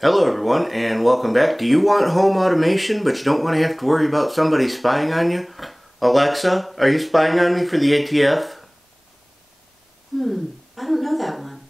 Hello everyone and welcome back. Do you want home automation but you don't want to have to worry about somebody spying on you? Alexa, are you spying on me for the ATF? Hmm, I don't know that one.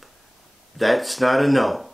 That's not a no.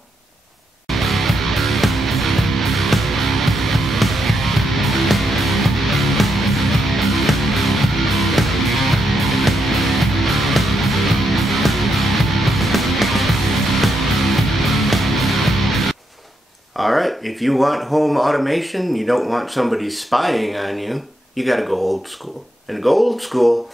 If you want home automation, you don't want somebody spying on you, you gotta go old school. And to go old school,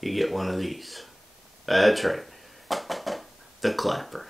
you get one of these. That's right. The clapper.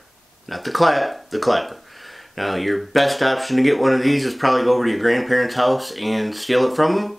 Not the clap, the clapper. Now your best option to get one of these is probably go over to your grandparents' house and steal it from them.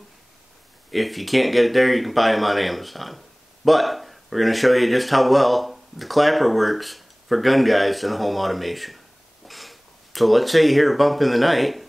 If you can't get it there, you can buy them on Amazon. But we're going to show you just how well the clapper works for gun guys and home automation. So let's say you hear a bump in the night,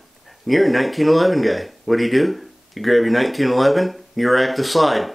and you're a 1911 guy. What do you do? You grab your 1911, you rack the slide.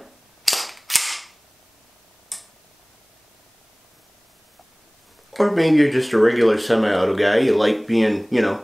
Or maybe you're just a regular semi-auto guy. You like being, you know,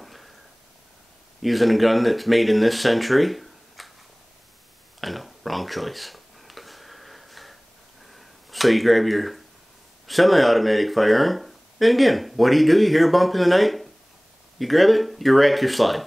using a gun that's made in this century. I know, wrong choice. So you grab your semi-automatic firearm, and again, what do you do? You hear a bump in the night, you grab it, you rack your slide.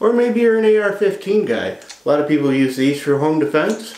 Or maybe you're an AR-15 guy. A lot of people use these for home defense.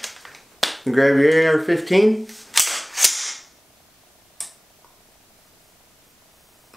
You grab your AR-15.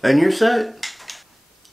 And you're set.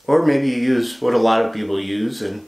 Or maybe you use what a lot of people use and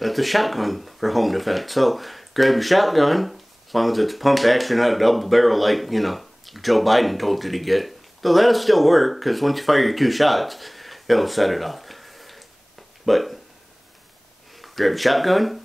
that's a shotgun for home defense. So grab your shotgun, as long as it's pump action, not a double barrel like, you know, Joe Biden told you to get. So that'll still work because once you fire your two shots, it'll set it off. But grab a shotgun.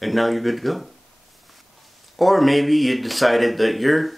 And now you're good to go. Or maybe you decided that your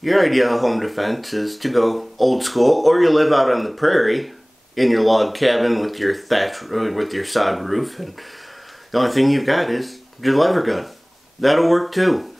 your idea of home defense is to go old school or you live out on the prairie in your log cabin with your thatch uh, with your sod roof and the only thing you've got is your lever gun. That'll work too.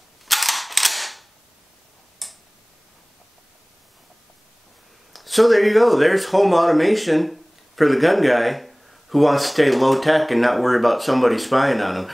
So there you go. There's home automation for the gun guy who wants to stay low tech and not worry about somebody spying on him.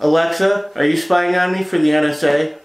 Alexa, are you spying on me for the NSA?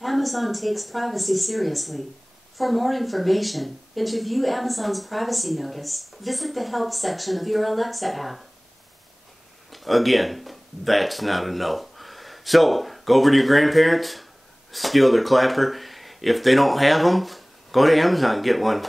Amazon takes privacy seriously. For more information, and to view Amazon's privacy notice, visit the help section of your Alexa app. Again, that's not a no. So, go over to your grandparents, steal their clapper. If they don't have them, go to Amazon, get one.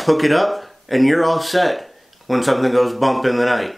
Hook it up, and you're all set when something goes bump in the night.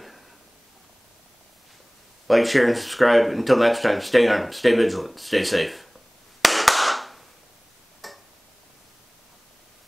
Like, share, and subscribe. Until next time, stay armed, stay vigilant, stay safe.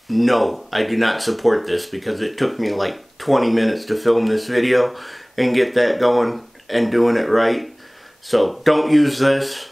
No, I do not support this because it took me like 20 minutes to film this video and get that going and doing it right. So don't use this.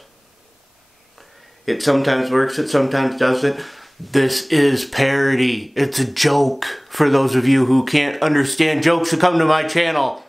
It sometimes works, it sometimes doesn't. This is parody. It's a joke for those of you who can't understand jokes to come to my channel.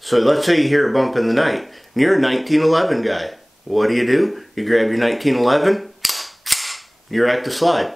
So let's say you hear a bump in the night and you're a 1911 guy. What do you do? You grab your 1911, you rack the slide.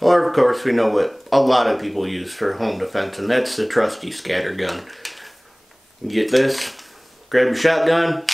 Or of course we know what a lot of people use for home defense and that's the trusty scatter gun. You get this, grab your shotgun,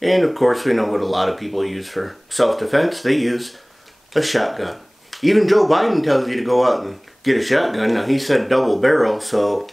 And of course we know what a lot of people use for self-defense. They use a shotgun. Even Joe Biden tells you to go out and get a shotgun. Now he said double barrel, so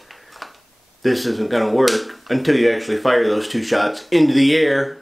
this isn't going to work until you actually fire those two shots into the air.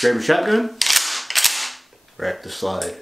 Grab a shotgun, rack the slide.